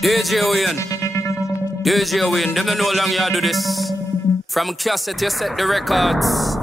DJ Wayne. DJ Wayne, them know long you do this. From cassette, you set the records.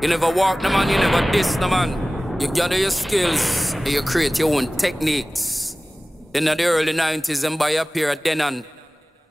You never walk the man, you never diss the man. You gather your skills and you create your own techniques. In the early 90s, them buy a pair of Denon.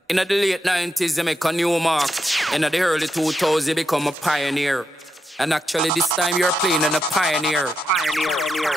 In the late 90s, they make a new mark. In the early 2000s, you become a pioneer. And actually, this time you're playing in a pioneer. Pioneer, pioneer,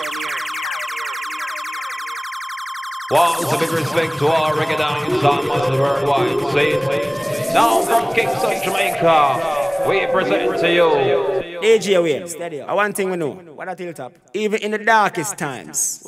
Wow, a big respect to all reggae dancers worldwide. See? Now from Kingston, Jamaica, we present to you. AJ Wayne, steady up. One thing we know, what I tell top. Even in the darkest times,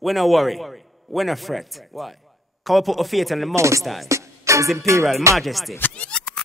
we no worry, we no fret. Why? Can we put our faith in the Most High, His Imperial Majesty,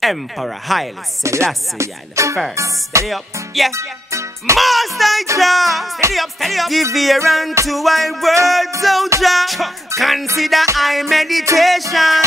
Emperor Haile Selassie the First. Steady up. Yeah. Master Jah, steady up, steady up. Give ear unto my words, oh Jah. Consider I meditation.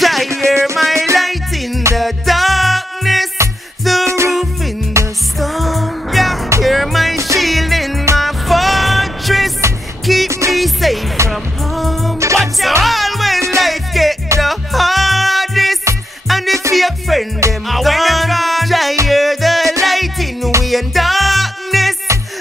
Jah hear my light in the darkness, the if your friend them gone, hear the light in we in darkness,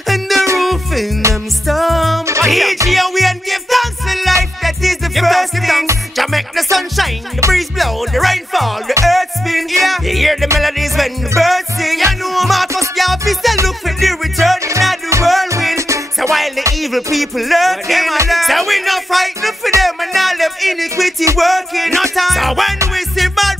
and the roof in them storm. Oh, DJ we and give thanks for life. That is the first thing. Jah make the sun shine, the breeze blow, the rain fall, the earth spin. Yeah, you hear the melodies when the birds sing. You know, Marcus Garvey said, look for the returning of the whirlwind. So while the evil people lurking, so we not frightened for them and all them iniquity working. No time. So when we see bad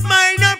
mind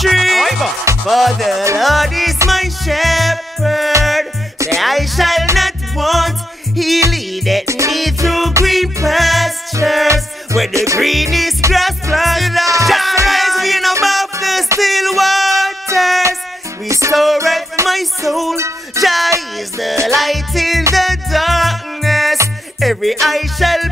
23. For the Lord is my shepherd, I shall not want. He leadeth me through green pastures, where the greenest grass plants. Jah rise me above the still waters, restoreth my soul. Jah is the light in the darkness. Every eye shall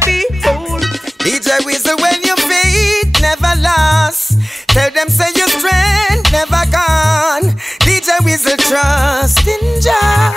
be behold. DJ Wizzzle, when your faith never lost, tell them say your strength never gone. DJ Wizzzle, trust in Jah.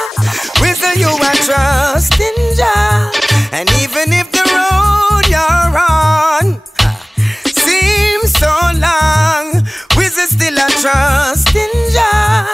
Wizzzle, you are trust in Jah. And even if the road you're on seems so long, Wizzzle still a trust in Jah.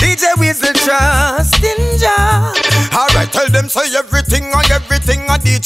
DJ Wizzzle, trust in Jah. Alright, tell them everything a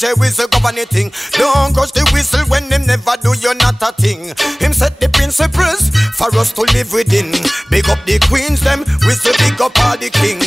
DJ Wizzzle govern anything. Don't crush the whistle when them never do you not a thing. Him set the principles for us to live within. Big up the queens, them whistle big up all the king.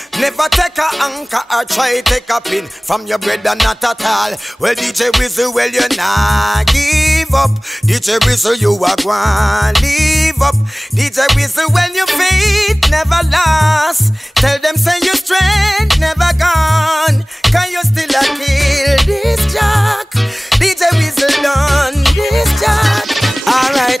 Never take a anchor or try take a pin from your brother not at all. Well DJ Wizzzle, well you not give up. DJ Wizzzle, you are going live up. DJ Wizzzle, when your faith never lost. Tell them say your strength never gone. Can you still a kill this jack? DJ Wizzzle done this jack. Alright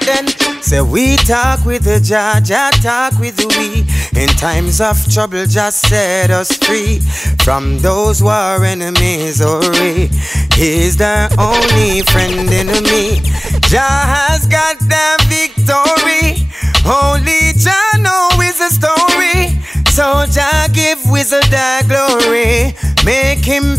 then. Say we talk with the judge, I talk with we. In times of trouble, just set us free from those who are enemies. Hurry, he's the only friend me. Jah has got the victory. Only Jah know is the story. So Jah give Wizzzle the glory. Make him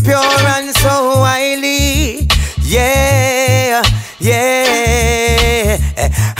pure and so highly. Yeah, yeah.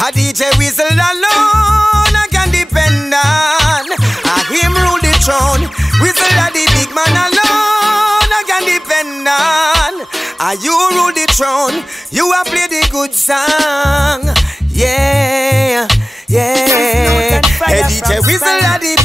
A DJ Wizzzle alone I can depend on. A him rule the throne. Wizzzle a the big man alone I can depend on. A you rule the throne. You a play the good song. Yeah, yeah. Hey DJ Wizzzle a the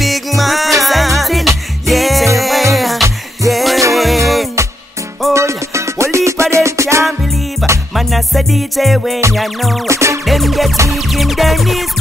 say DJ when you know. Them get weak in their knees.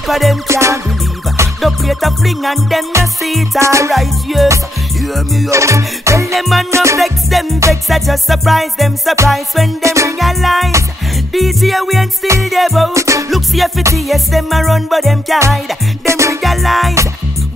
Heap of them can't believe. The plate fling and them see it alright, yes. Hear me out. Tell them man no vex them vex. I just surprise them surprise when them realize. DJ we ain't still there bout. Look see if it yes them a run but them can't hide. Them realize.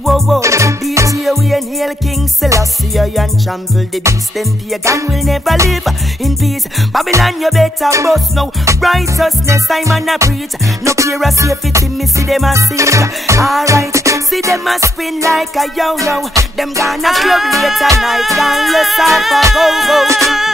Whoa whoa. DJ we Wayne Hail King Selassie and trample the beast. Them pagan will never live in peace. Babylon, you better boast now. Righteousness, I'm on a preach. No care a safety, me see them a seek. Alright, see them a spin like a yo-yo. Them gonna club later night, gonna let's off a go-go.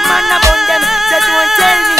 Man about them, they don't tell me.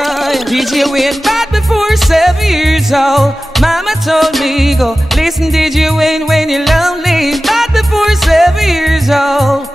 Uh, DJ Wayne bad before seven years old. Mama told me go listen, DJ Wayne when you're lonely. Bad before seven years old.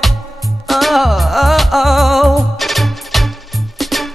Oh, oh, oh.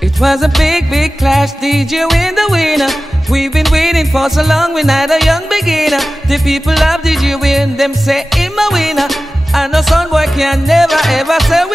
It was a big, big clash. DJ Wayne the winner. We've been waiting for so long. We're not a young beginner. The people of DJ Wayne them say him a winner. And no son boy can never ever say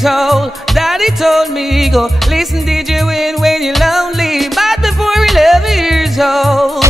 years old. Daddy told me go listen, DJ Wayne when you're lonely. Bad before 11 years old.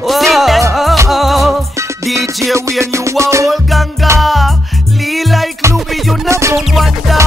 Whoa, oh, oh. DJ Wayne, you a old ganga. Lee like Louis, you never wonder.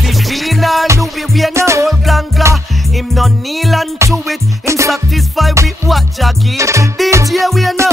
Fifina Louis, we a old ganga. Him no kneel and to it, him satisfied with what Jah give. DJ Wayne a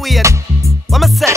Wayne, what me say?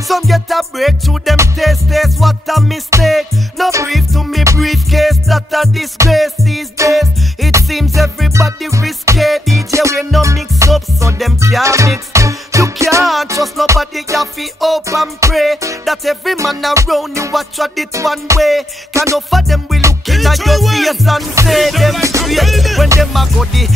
Some get a breakthrough, them taste, taste, what a mistake. No brief to me briefcase, that a disgrace these days. It seems everybody risky. DJ we no mix up, so them can't mix. You can't trust nobody, you fi hope and pray that every man around you watch at it one way. Can offer them we looking at your face and say them straight. Them a the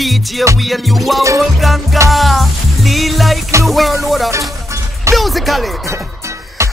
DJ and you a old ganga. Ah. Lee like Louis. Know that. Musically,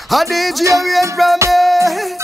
a DJ Wayne from me.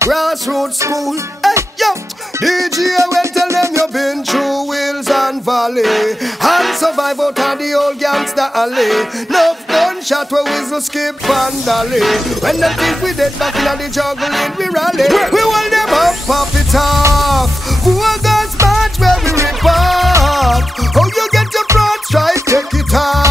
Grassroots school. Hey, yo. DJ Wayne tell them you've been through hills and valley. And survive out of the old gangster alley. Enough gunshot where whistle skip and dolly. When them think we dead back in the juggling, we rally. We hold them up, pop it off. Four guns match where we rip off. Oh, you get your broad stripe, take it off.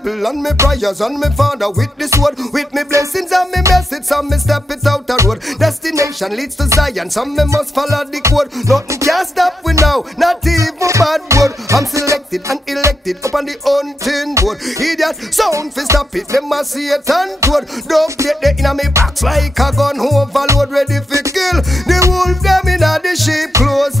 Bible and me prayers and me father with this word. With me blessings and me message, some me step it out the road. Destination leads to Zion, some me must follow the code. Nothing can stop we now, not even bad word. I'm selected and elected up on the hunting board. Idiot sound fi stop it, them a see it and toad. Don't get the inna me box like a gun overload, ready fi kill. The wolf them inna the sheep clothes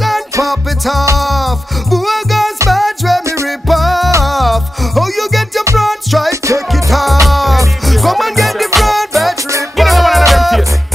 and pop it off. Bogus get your broad stripe, take it off. Come and get the broad badge rip Get another one of them face.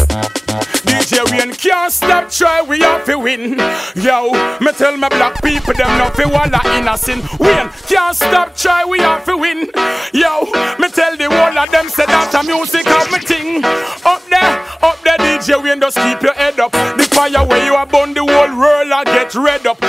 DJ Wayne can't stop try, we have to win. Yo, me tell my black people them not fi walla innocent. Wayne can't stop try, we have to win. Yo, me tell the whole of them say that a music of me thing. Up there, up there, DJ Wayne just keep your head up. The fire where you are burn the whole world I get red up.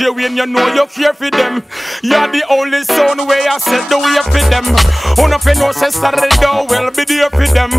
DJ Wayne, you know you care for them. You're the only sound way I set the way for them. Una fi know say Saturday down will be there for them.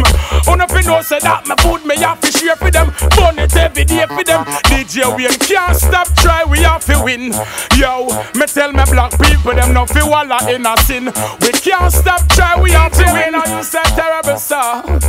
Una fi know say that my food me have to share for them. Burn it every day for them. DJ Wayne can't stop try, we have to win. Yo, me tell me black people them no fi walla in a sin. We can't stop try, we have to win. And you say terrible song.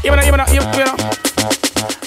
Even though, even though, even.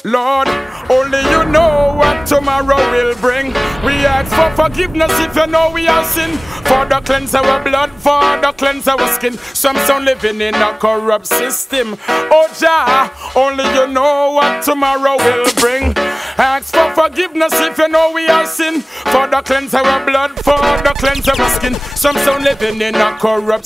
Lord, only you know what tomorrow will bring. We ask for forgiveness if you know we have sinned. For the cleanse our blood, for the cleanse our skin. Some son living in a corrupt system. Oh Jah, only you know what tomorrow will bring. Ask for forgiveness if you know we have sinned. For the cleanse our blood, for the cleanse our skin. Some son living in a corrupt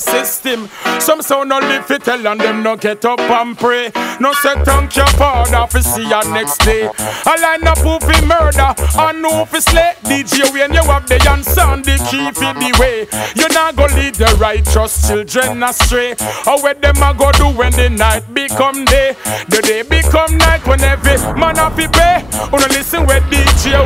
system. Some son no live it, tell and them no get up and pray. No say thank your father for see you next day. I line up who fi murder and who fi slay. DJ when you have the answer, the key for the way. You not go lead the righteous children astray. Or where them a go do when the night become day. The day become night when every man have to pay. Wanna listen what DJ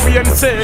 Wayne say.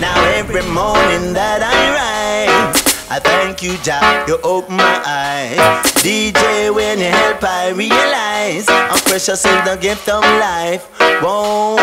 Now every morning that I rise, I thank you, Jah, you open my eyes. DJ, when you help, I realize I'm precious is the gift of life. Whoa,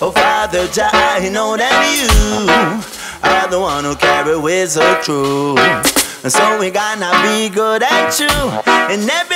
oh Father Jah, I know that you are the one who carry whistle through. And so we gonna be good and true in every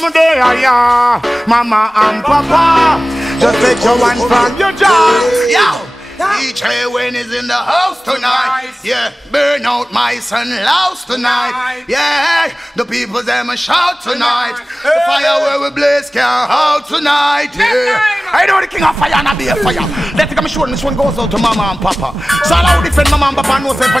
Some some day, ah, yeah, mama and papa. Just take your one from your jaw. Yo. DJ Wayne is in the house tonight. Yeah, burn out my son lost tonight. Yeah, the people them a shout tonight. The fire where we blaze can't out tonight. Yeah, I know the king of fire and I be a fire. Let's come sure this one goes out to mama and papa. So I'll defend mama and papa. No say for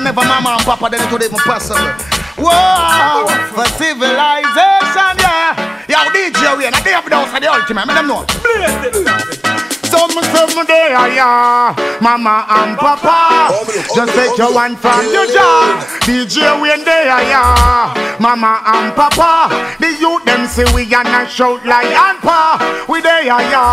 never mama and papa. Then it would even possible. Whoa, for civilization, yeah. Yo, DJ Wayne, I they have the house the ultimate. Me them know. Some some day, yeah, uh, mama and papa. Just take your one from your jaw. DJ Wayne there, yeah, uh, mama and papa. The youth them say we are not shout like and pa. We there, yeah,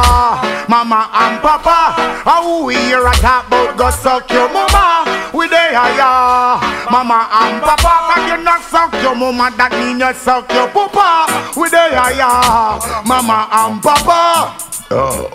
uh, mama and papa. How we hear a talk about go suck your mama. We there, yeah, mama and papa. If you not suck your mama, that mean you suck your papa. We there, yeah, mama and papa. Oh,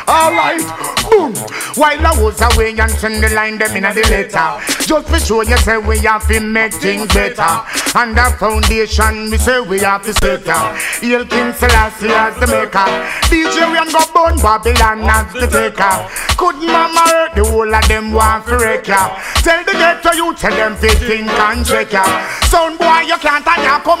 alright, boom. While I was away and send the line them in the letter. Just for sure you say we have to make things better. And the foundation we say we have to set up. Hail King Selassie as the maker. DJ we and go burn Babylon as the taker. Could mama hurt the whole of them want to wreck ya. Tell the ghetto you tell them fit think and check ya. Son boy you can't and ya come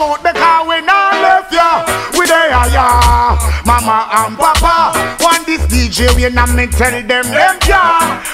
out because we not left ya. We there ya, mama and papa. One this DJ we and me tell them them ya.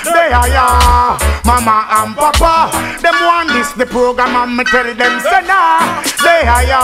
They are ya, mama and papa. Them want this the program and me tell them say nah. They are ya,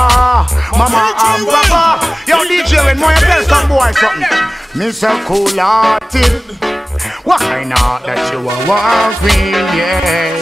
mama and papa. Yo DJ when more you tell some boy something. Mr. Cool Hearted. Why not that you are walking, yeah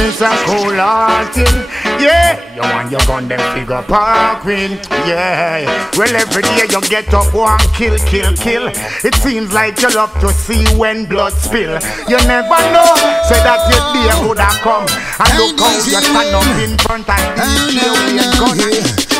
Mr. Cool Hearted, yeah. You want your gun, them figure parking, yeah. Well, every day you get up one kill, kill, kill. It seems like you love to see when blood spill. You never know, say that your day would have come. And look how you stand up in front of DJ with your gun.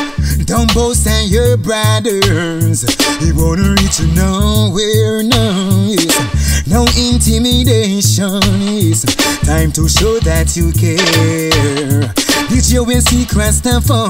Don't boast and your brothers. He wanna reach nowhere, no. No intimidation is Time to show that you care DJ will see Christ for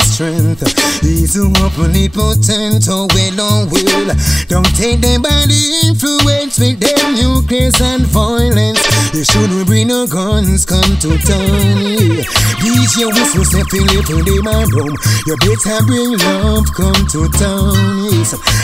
strength He's a omnipotent, oh, well, oh well Don't take them by the influence with them nuclears and violence You shouldn't bring no guns, come to town. DJ will so say feel it to them and roam You better bring love, come to town.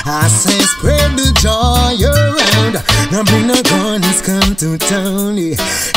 I say spread the joy around Now bring no guns, come to town.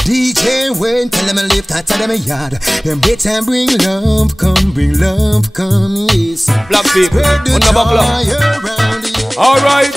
DJ Wayne, tell them I live out of them yard Them better bring love, come bring love, come yes Black people, on the buckler. joy around yeah. Alright,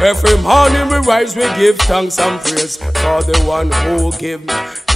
every morning we rise, we give thanks and praise for the one who give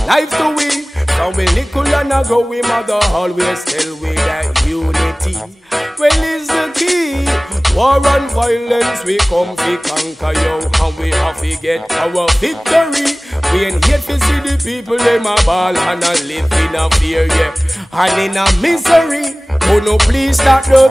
life to we. From we nickel and a go, we mother always tell we that unity. Well, is the key. War and violence, we come to conquer yo, and we have to get our victory. We ain't here to see the people them a ball and a live in a fear, yeah, and in a misery. Oh no, please stop the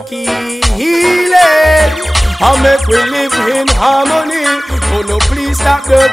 healing. I make we live in harmony. Oh no, please stop the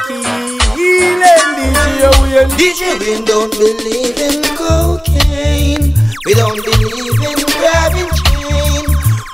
healing. DJ oh, Wayne. DJ Wayne don't believe in cocaine. We don't believe in grabbing chain.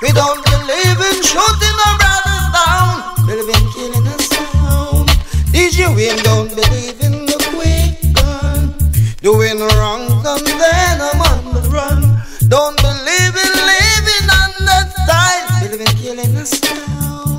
We don't believe in shooting our brothers down. Believe in killing us down. DJ Wayne don't believe in the quick gun. Doing wrong, and then I'm on the run. Don't believe in living on that style. Believe in killing us down.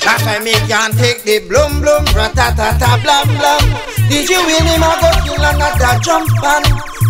That's why me can't take the blum blum, ratatata blam blam. You win him a go kill another jump on?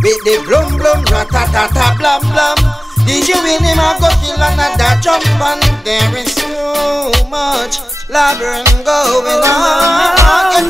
With the blum blum, ratatata blam blam. Did you win him a go kill another jump on? There is so much labyrinth going oh, on.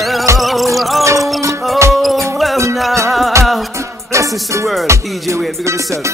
Oh, oh, oh, well now. Blessings to the world, DJ Wayne, big up yourself.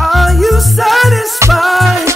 Are you satisfied?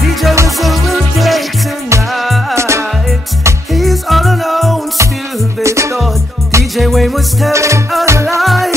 DJ Wizzzle will play tonight. He's all alone, still they thought DJ Wayne was telling a lie.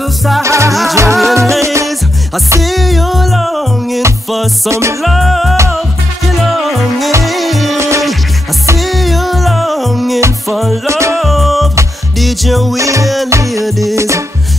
By Whistle ladies, I see you longing for some love. You're longing. I see you longing for love. DJ Wayne ladies,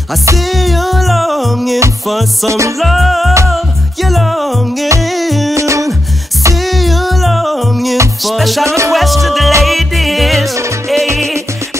I see you longing for some love.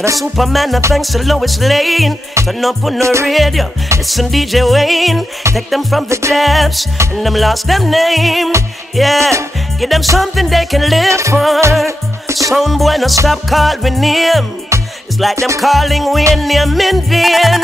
And a Superman, a thanks to Lois Lane. Turn up on the radio. Listen, DJ Wayne. Take them from the depths and them lost them name. Yeah, give them something they can live for. Sound boy, no stop calling name. It's like them calling when name in vain.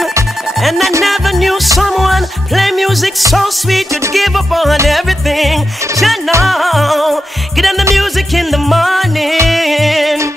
And I never knew someone play music so sweet you'd give up on everything. You know, get on the music in the morning,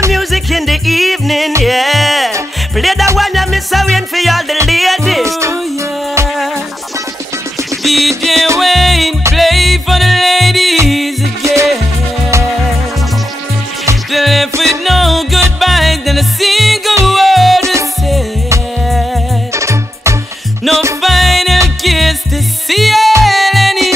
the music in the evening, yeah. Play that one that miss a win for all the ladies. Oh, yeah.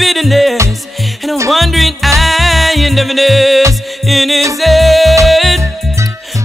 A bitterness. And I'm wondering, I and heaviness in his head.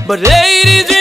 But ladies,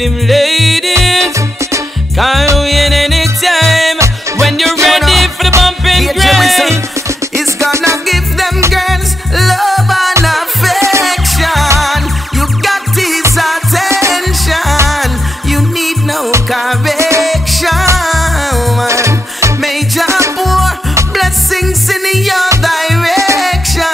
him, ladies.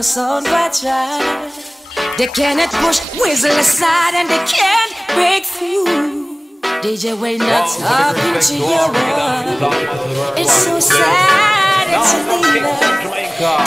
Matter how sound I try, they cannot push whistle aside and they can't break through. DJ, we're not talking to your world. It's so sad it's it.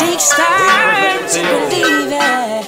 Takes time to believe it.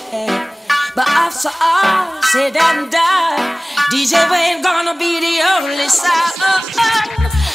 But after all said and done, DJ ain't gonna be the only sound.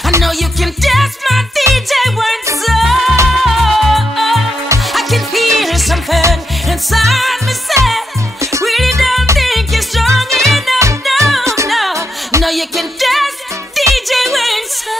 I know you can dance my DJ when so. Feel inside me say, really don't think you're strong enough. No, no, no, you can dance DJ so.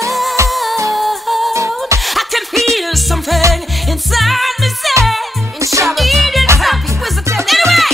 I can feel something inside me say, in trouble. Uh-huh. Anyway.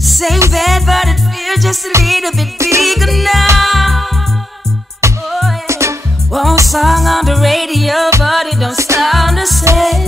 Same bed, but it feels just a little bit bigger now. Oh, yeah. One song on the radio, but it don't sound the same.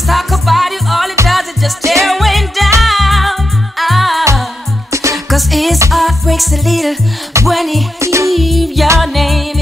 Talk about it, all it does is just tear way down. Ah. Cause his heart breaks a little when he hears your name.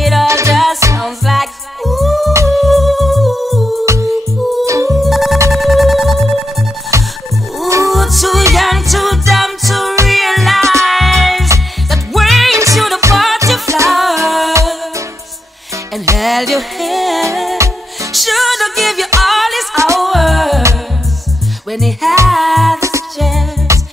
When he had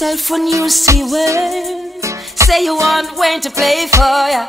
yourself when you see Wayne. Say you want Wayne to play for you.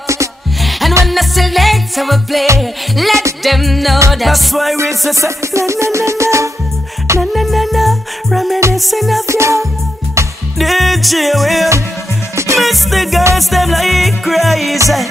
And when the selector will play, let them know that. That's why we say, say na na na na, na na na na, reminiscing of you. DJ Will, miss the girls them like crazy.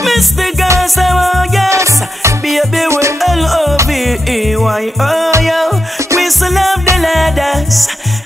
Miss the girls them oh yes, baby we L O V E Y oh yo. Still love the ladders.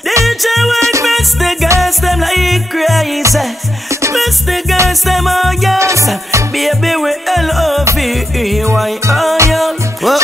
Crazy. Miss the girls them oh yes, baby we L O V E Y oh yo.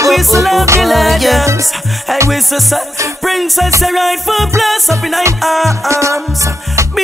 We still love the ladders. I wish sun, princess a rightful place up in my arms.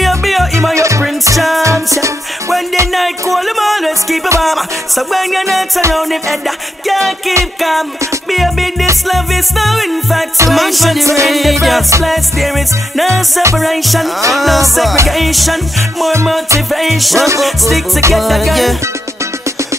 A a him and your prince charms. yeah. When the night cold, him always keep a warm. So when you're not around him, head can't keep calm. Baby, this love is no infatuation. So in the first place, there is no separation, no ah, segregation, more motivation. Stick together, girl.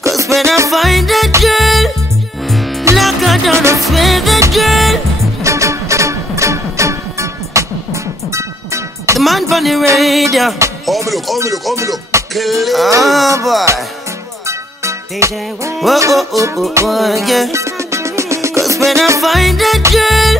Cause when I find that girl, down, I swear that girl. Man from the radio. Oh, me look, oh, me look, oh, me look. Oh boy. DJ Wayne. Whoa, oh, oh, oh, oh, yeah. Cause when I find that girl,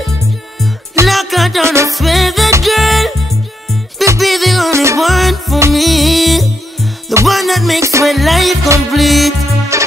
lock her down, I swear that girl will be the only one for me. The one that makes my life complete.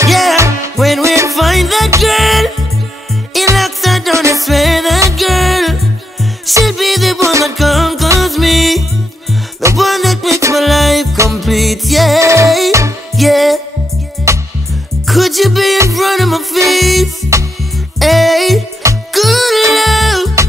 Yeah, when we find that girl, he locks her down, I swear that girl, complete. Yeah, yeah. Could you be in front of my face? Hey, good love.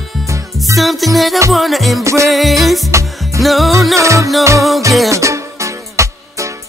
Something that I wanna embrace. No, no, no, yeah.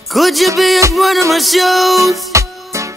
Could you be at one of my shows?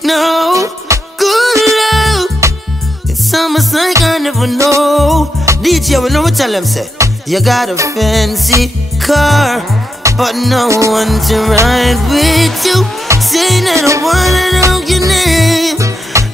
No, good love. It's almost like I never know. DJ, we know what tell them say. You got a fancy car, but no one to ride with you. Saying I wanna know your name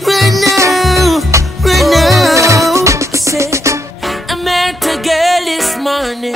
right now, right now. Oh, say, I met a girl this morning.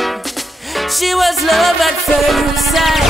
She was love at first sight.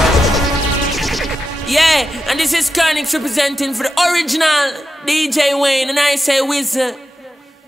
Yeah, and this is Chronixx representing for the original DJ Wayne, and I say Wizard.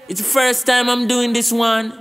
It's the first time I'm doing this one,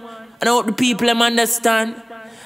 and I hope the people them understand.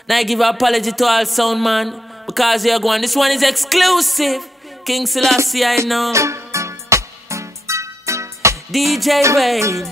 Now I give apology to all sound man because you're going. This one is exclusive. King Selassie, I know. DJ Wayne.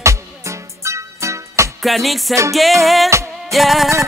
Chronixx again, yeah.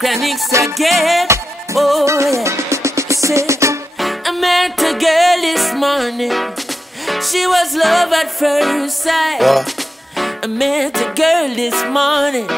Chronixx again, oh yeah. Say, I met a girl this morning. She was love at first sight. I met a girl this morning.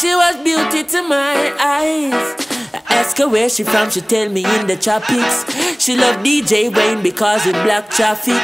She was beauty to my eyes. I ask her where she from, she tell me in the tropics. She love DJ Wayne because it black traffic.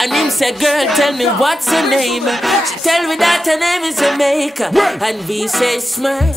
And him say, girl, tell me what's her name. She tell me that her name is Jamaica. And we say, smile,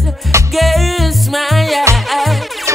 girl, smile.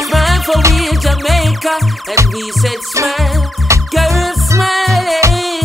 Smile for we in Jamaica. And we said, smile, girl, smile. eh.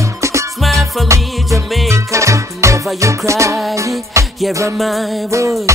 Smile for me, Jamaica. Never you cry, you're my boy.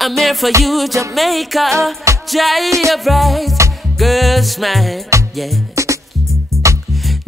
I'm here for you, Jamaica. Dry your bright, girl, smile, yeah.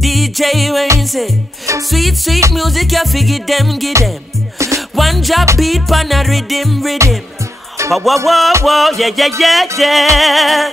DJ Wayne say, sweet, sweet music, you figure them, give them. One drop beat, pan a rhythm, rhythm. Whoa, whoa, whoa, whoa, yeah, yeah, yeah, yeah.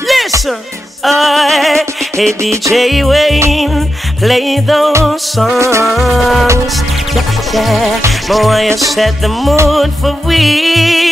Listen. I, hey DJ Wayne, play those songs. Yeah, yeah. You set the mood for we.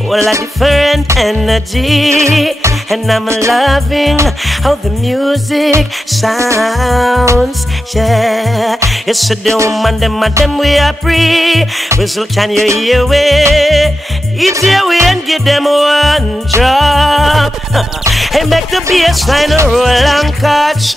Well, a different energy. and I'm loving how the music sounds. Yeah, it's the woman, them, and them we are free. Wizzzle, can you hear we? Each year we and give them one drop. Hey, make the bass line roll and catch.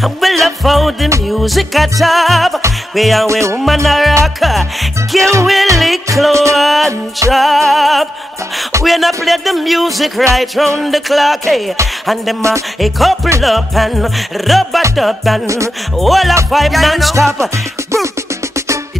And we love how the music catch up. We are we woman a rock. Give Willie Clow and drop. We not play the music right round the clock. Hey. And them a, a couple up and rub it up and all a five non-stop.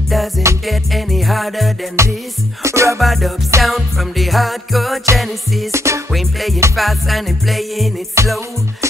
Doesn't get any harder than this. Rubber dub sound from the hardcore Genesis. We ain't playing fast and ain't playing it slow.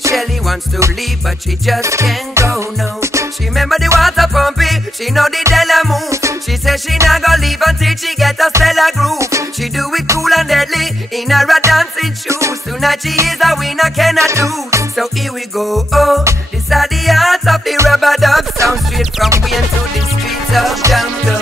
Shelly wants to leave, but she just can't go, no. She remember the water pumping, she know the Della move. She says she not gonna leave until she get a stellar groove. She do it cool and deadly in her dancing shoes. Tonight she is a winner, cannot lose. So here we go, oh, this are the art of the rubber dub sound straight from Wayne to the streets of Jamdo.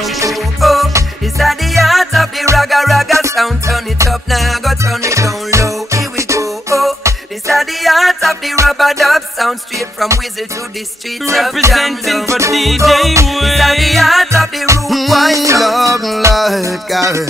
Oh, oh, this are the art of the ragga ragga sound. Turn it up now, go turn it down low. Here we go, oh. This are the art of the rubber dub sound straight from whistle to the streets Representing of Representing for DJ Way. It's the heart of the root mm, one. Love, love, God.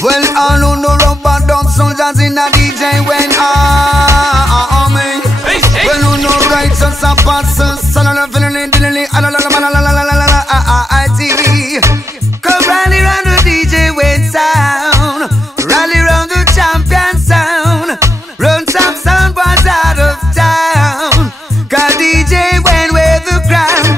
Well, I don't know rubber dub sound as in a DJ when I, I, I mean. Hey, hey. Well, you know righteous a person.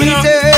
easy.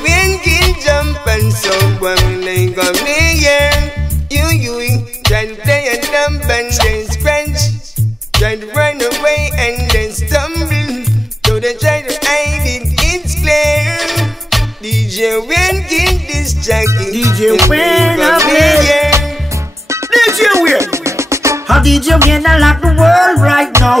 DJ Wayne I lock the world right now.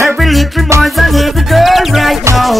Every little boys and every girl right now.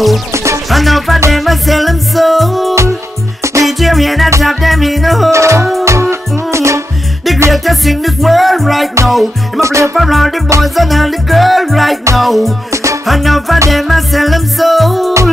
Enough of them I sell them soul. DJ Wayne I drop them in a hole. Mhm. The greatest in this world right now. Him a play for all the boys and all the girls right now. Enough of them I sell them soul.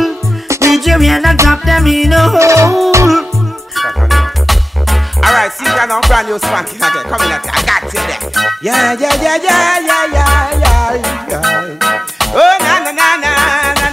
DJ Wayne I drop them in a hole. Alright, see you now brand new spanking again. Come in, I got you there. Yeah, yeah, yeah, yeah, yeah, yeah, yeah, yeah. Oh, na na na na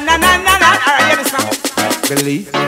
na na na na. Alright, hear this now. Believe me,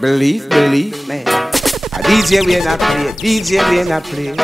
believe, believe me. A DJ we not play, DJ we not play.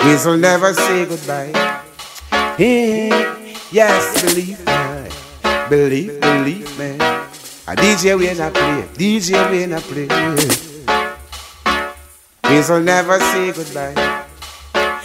We'll never say goodbye. Hey, yes, believe me, believe, believe me. A DJ we not play, DJ we not play. We'll never say goodbye.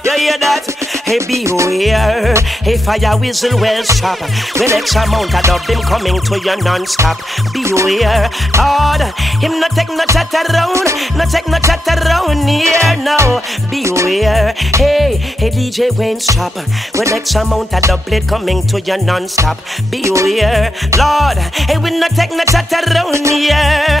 You hear that? Hey, beware. Hey, fire whistle well sharp. With X amount of dub, them coming to you non-stop. Beware. Lord, him not take no chat around. No take no chat around here now. Beware. Hey, hey, DJ Wayne Strap. With X amount of dub, plate coming to you non-stop. Beware. Lord, hey, we not take no chat around here.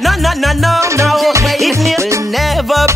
No, no, no, no, no.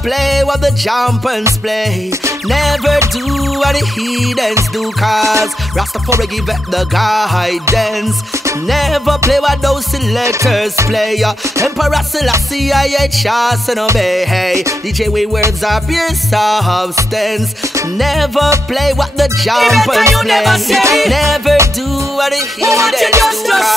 It will never play what the champions play. Never do what the heathens do, cause Rastafari give it the guidance. Never play what those selectors play. Uh, Emperor Selassie, I ain't chance and obey. Hey, DJ Way words are pure substance. Never play what the champions you play. never say. Never do what the heathens just do, just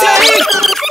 say?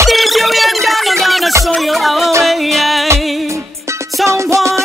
DJ Wayne gonna gonna show you our way. Some boy,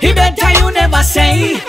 he better you never say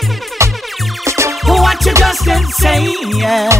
what you just didn't say. Yeah.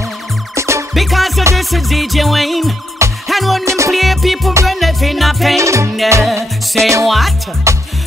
Because this is DJ Wayne, And when them play, people run up in a pain. Yeah. Say what?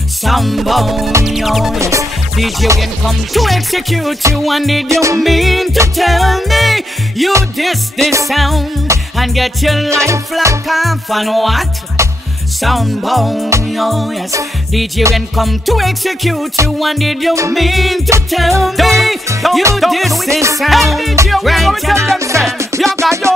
Soundbound, yo, yes. DJ can come to execute you, and did you mean to tell me you diss this sound and get your life locked off on what? Soundbound, yo, oh yes. DJ can come to execute you, and did you mean to tell me Don't- you don't diss do it. this Hey, sound? DJ, we right always tell them, say, You got yo.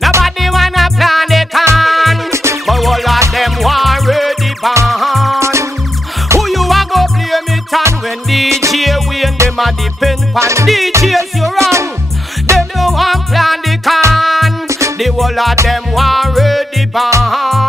Nobody wanna plan the con, but all of them want ready born. Who you a go blame it on when DJ win them a depend on DJs you wrong. Them no want plan the con, the whole of them want ready born.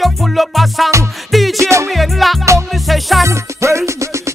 You full up a song. DJ win lock down the session. Well,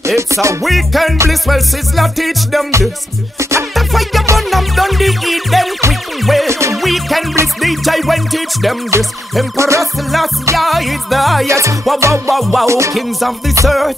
it's a weekend bliss. Well, Sizzla teach them this. At the fire burn, I'm done the eat them quick. Well, weekend bliss DJ when teach them this. Emperor Selassie is the highest. Wow, wow, wow, wow, kings of this earth.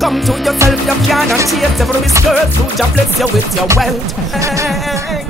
Come to yourself, you cannot chase every skirt. So just bless you with your wealth. Hey.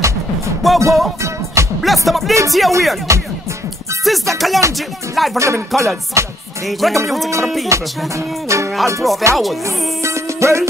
Whoa, whoa. Bless them up, DJ Weird. Sizzla Kalonji, live for living colors. Reggae music for the people. All throughout the hours. Well,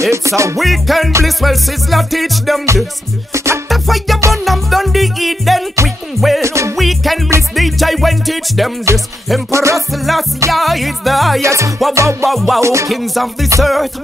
it's a weekend bliss. Well, Sizzla teach them this. At the fire burn, I'm done the Eden quick. Well, weekend bliss DJ when teach them this. Emperor Selassie is the highest. Wow, wow, wow, wow, kings of this earth.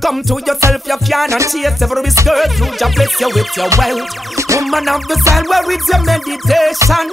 Come to yourself, you and chase every skirt. Who just bless you with your wealth. Woman of the sun, where is your meditation?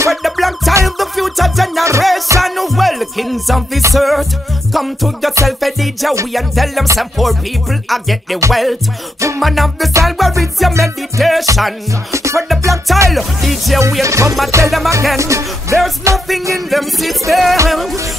For the black child, the future generation. Well, kings of this earth, come to yourself, a DJ, we and tell them some poor people I get the wealth. Woman of the sun, where is your meditation? For the black child, DJ, we and come and tell them again. There's nothing in them system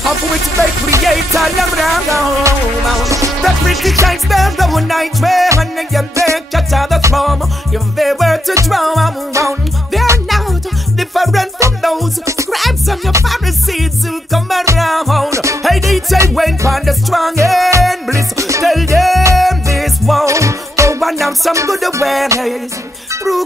of which they create all around. The pretty shines them the one night when they get there, catch out the storm. If they were to drown, they're not different from those scribes and the Pharisees who come around. Hey, DJ went on the strong and bliss. Tell them this won't go and have some good ways through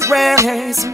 grace.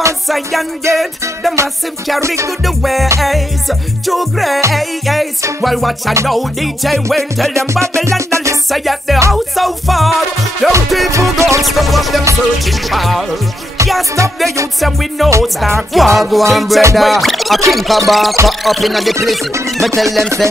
Her jump on Zion gate, the massive carry good ways through grace. Well, watch I know DJ went tell them Babylon the list at the house so far. Young people don't stop up them searching for. Can't stop the youths and we know it's dark. Wagwan brother, a king kabaka up in the place. Me tell them say.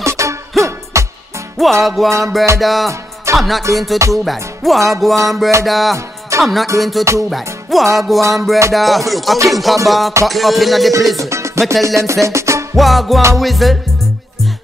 Wagwan brother, I'm not doing too too bad. Wagwan brother, I'm not doing too too bad. Wagwan brother, a king kabaka up in the place. Me tell them say, Wagwan Wizzzle.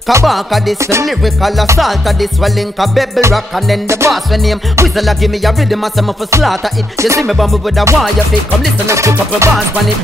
Kabaka this the lyrical assault of this well link a Bebble Rock and then the boss when name Wizzzle a give me a rhythm and some for slaughter it You see me bumble with a wire fake come listen and put up a bars on it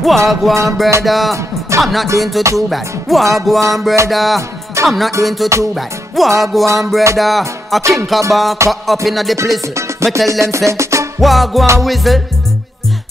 Wagwan brother I'm not doing too too bad Wagwan brother I'm not doing too too bad. Wagwan brother A king kabaka up in the place. Me tell them say Wagwan Wizzzle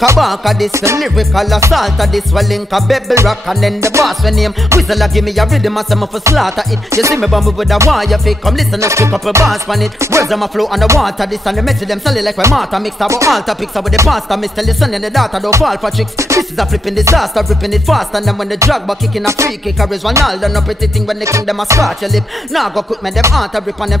Kabaka this the lyrical assault of this well link a Bebble Rock and then the boss when him Wizzzle a give me a rhythm and some for slaughter it. You see me bumble with a wire fake come listen and pick up a bars on it. Words on my flow and the water this and the message them sell it like my martyr Mixed about altar picks up with the pastor. Miss tell the son and the daughter don't fall for tricks. This is a flipping disaster ripping it fast and then when the drug but kicking a free kick. I raise Ronaldo no pretty thing when the king them a scratch your lip. Now go quick me them heart a rip and them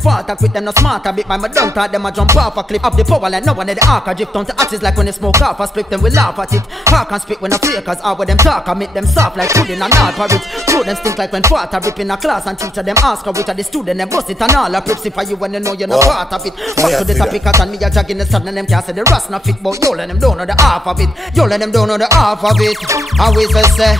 falter quit them no smarter. Bit my my don't them a jump off a clip up the power like no one in the arc a drift on the axis like when they smoke off a split them we laugh at it. Hark and spit when I fakers are where them talk I make them soft like pudding and all porridge Throw them stink like when I rip in a class and teacher them ask her which are the student them bust it and all a prips for you when you know you're not Oh. part of it. Oh, Fuck yeah, to the topic and me a jog in the sun and them can't say the rust not fit but you let them don't know the half of it. You let them don't know the half of it. I always say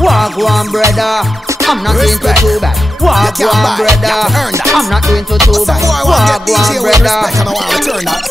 Wagwan brother. I'm not doing too too bad. You can't buy, brother. You have to earn that. I'm not doing too bad. boy want get? DJ Wagwan with brother. respect and I want return that.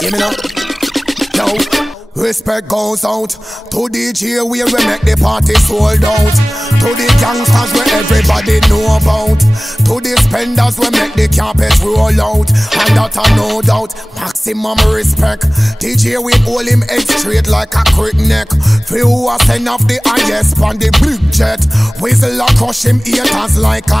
Hear me now? Respect goes out to DJ where we make the party sold out. To the gangsters where everybody know about. To the spenders we make the carpet roll out. And that I no doubt, maximum respect. DJ we hold him head straight like a quick neck. Few a send off the highest on the big jet. Wizzzle a crush him ears like a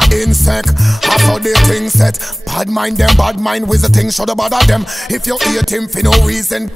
insect. I saw the thing set. Bad mind them, bad mind with the thing should bother them. If you hate him for no reason.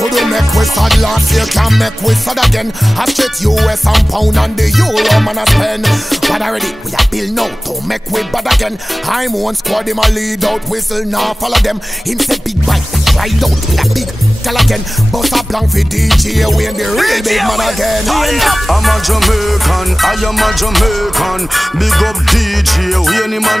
Could you make we sad last year? Can make we sad again? I straight US and pound and the euro man a spend. But already we a bill now to make we bad again. I'm one squad him a lead out Wizzzle now follow them. Him say big bike ride out that big gal again. Bust a blank for DJ when the real big man again. I'm a Jamaican, I am a Jamaican. Big up DJ when him a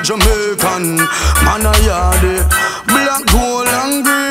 Jamaican. Man a yardie, black, gold and green.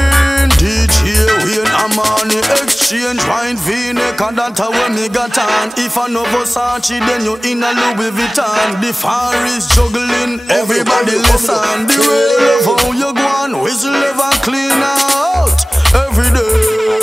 I'm on the exchange, wine V-neck and that when me got on. If I know Versace, then you in a Louis Vuitton. The fire is juggling, everybody listen. The real love how you go on, Wizzzle ever clean out. Every day,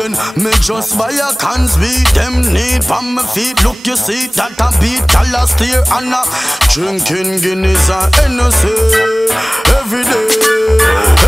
Me just buy a cans beat them need from my feet. Look, you see that a beat, y'all steer and a drinking Guinness and Hennessy. Every day,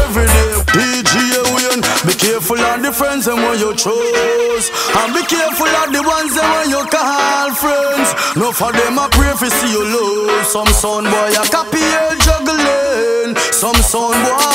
every day. DJ Wayne, be careful of the friends and when you choose, and be careful of the ones and when you call friends. No for them a pray for see you lose. Some son boy a copy juggling. Some son boy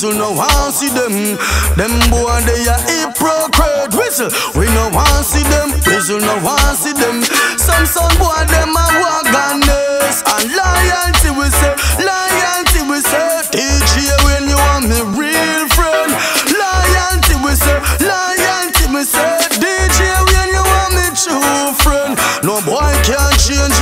whistle, no want see them. Them boy they a hypocrite whistle. We no want see them whistle, no want see them. Some son boy them a wagonness and loyalty we say, loyalty we say. DJ when you want me real friend, loyalty we say, loyalty we say. DJ when you want me true friend. No boy can change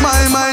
my mind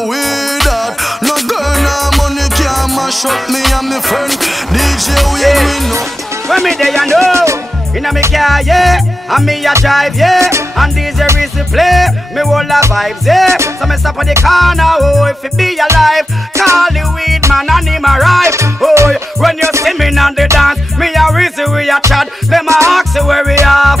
mash up me and my friend. DJ when we know. When me there, you know. Inna me car, yeah, and me a drive, yeah, and these here is the play, me hold the vibes, yeah. So me stop on the corner, oh, if it be alive, call the weed man and him arrive, oh. When you see me on the dance, me a reason we a chat, them a ask where we have.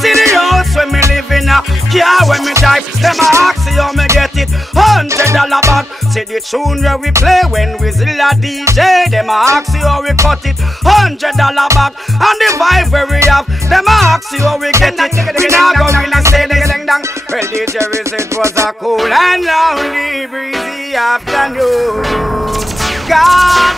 See the house when me live in a car when me drive. Them a ask you how me get it. Hundred dollar bag. See the tune where we play when we still a DJ. Them a ask you how we cut it. Hundred dollar bag. And the vibe where we have. Them a ask you how we get it. We not go in and say dong. Well, DJ it was a cool and lonely breezy afternoon. God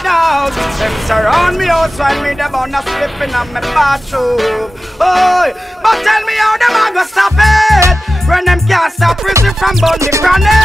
knows. Them surround me oh, house while me them on a slipping on my bathroom Oh, but tell me how them a go stop it. When them can't stop prison from Bundy Granny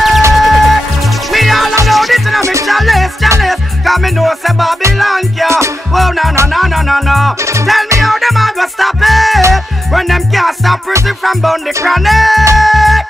Me all alone it in a me chalice, chalice Cause me know say Babylon care Oh, no, no, no, no, no, no. Tell me how them a go stop it. When them can't stop prison from Bundy Granny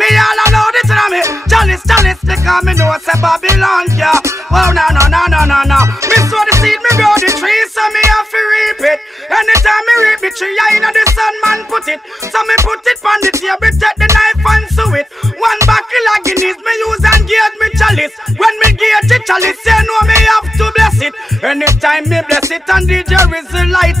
me all alone it in me Chalice, chalice Because me know say Babylon yeah. Oh no no no no no no Me sow the seed me grow the tree So me have to reap it. Anytime me reap the tree I inna the sun man put it. So me put it on the table Take the knife and sew it. One buckle of Guinness Me use and gauge me chalice. When me gauge the chalice You know me have to bless it. Anytime me bless it And DJ Wizzzle light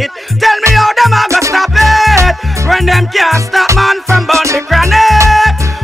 it Tell me how them a go stop it. When them can't stop man from burn the granite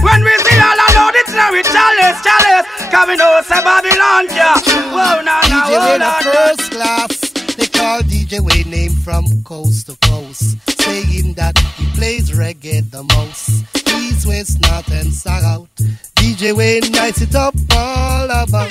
when we see all alone, it's now we chalice, chalice. Coming out, oh, say Babylon, yeah. Whoa, no, no, DJ whoa, first class. They call DJ Wayne name from coast to coast, saying that he plays reggae the most. East, west, north, and south. DJ Wayne nights it up all about.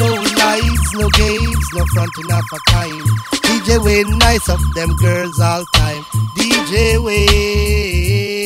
No lights, no games, no fronting of a kind. DJ Wayne nice up them girls all time. DJ Wayne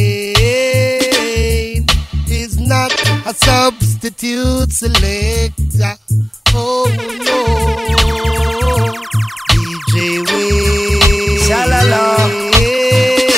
a substitute selector. Oh no, DJ Wayne. Shalala.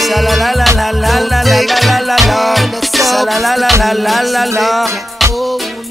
Shalala la la la la la la la la. Shalala la la la la la.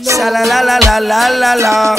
Shalala la la la la la.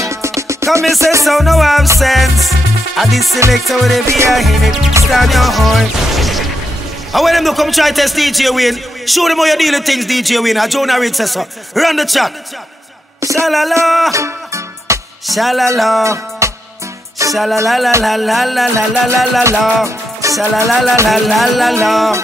Come and say so no absence. I this selector with a behind it. Stand your horn. I want them to come try test DJ Wayne. Show them how you deal with things, DJ Wayne. I Jonah Reed says so. Run the chat. Shalala. Shalala. Shalala la la la la la la la la la. Shalala la la la la la.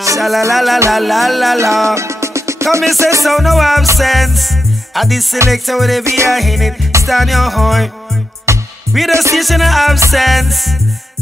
Shalala la la la la la. Come and say so, no absence. I did selector whatever you're in it. Stand your horn. We the station of absence.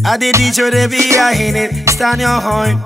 I did DJ whatever you're in it. Stand your horn.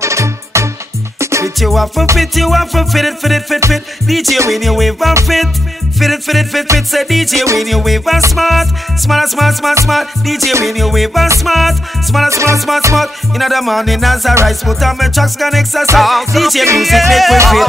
Fit you up, fit you up, fit it, fit it, fit, fit. DJ when you wave and fit. Fit it, fit it, fit, fit. Say DJ when you wave and smart. Smart, smart, smart, smart. DJ when you wave and smart. Smart, smart, smart, smart. In the morning as I rise, put on my tracks can exercise. DJ music make me fit.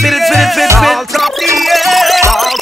Fit it, fit it, fit, fit.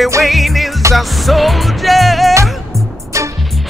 DJ Wayne is a soldier.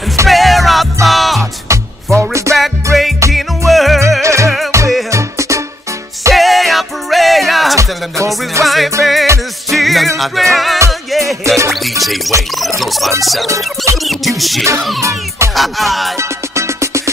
And spare a thought for his back breaking world. Well, say a prayer for his wife and his children. Yeah. That DJ Wayne knows by himself. Do shit.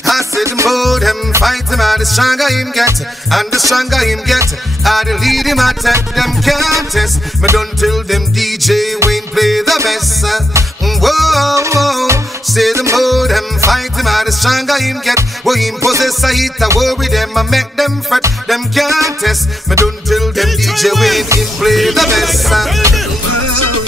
I said the more them fight him, and the stronger him get, and the stronger him get. I the lead him attack them can't test. Me don't tell them DJ Wayne play the best. uh, Whoa, whoa. Say the more them fight him, and the stronger him get. What him possess, I hit, I worry them, I make them fret. Them can't test. Me don't tell them DJ Wayne him play the best. oh,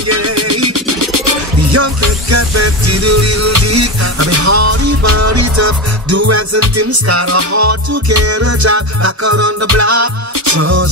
yeah. Young kid get back to the little dick. I mean, hardy body ads and Tim's got a hard to get a job. Back out on the block,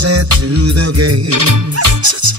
it to the game.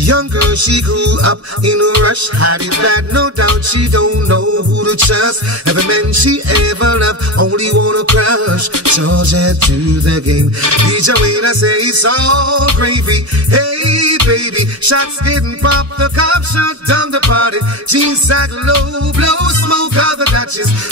Young girl, she grew up in a rush, had it bad, no doubt she don't know who to trust. Every man she ever loved, only wanna crush. Charge it to the game. DJ Wayne, I say it's all gravy. Hey, baby, shots popped, the cops shut down the party. Jeans sag low, blow smoke out the.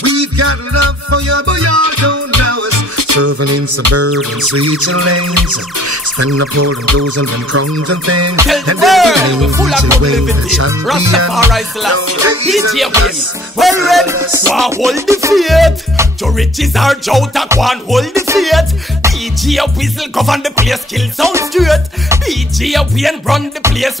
We've got love for you, but y'all don't know us. Serving in suburban streets and lanes. Stand up holding those and them crumbs and things. And then we full of liberty. Rastafari Selassie, DJ Wayne. Well read, one hold the faith. Your riches are Jota, one hold the faith. DJ Wizzzle govern the place, kill sound straight. DJ Wayne run the place,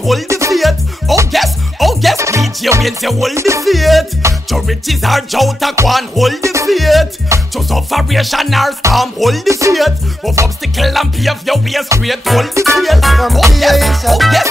hold the faith. Oh yes, oh yes, DJ Wayne say hold the faith. Your riches are Jota, one hold the faith. Just operation or storm, hold the faith. Move obstacle and pave your way straight, hold the faith. Oh yes, oh yes.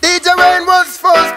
DJ Wayne was supposed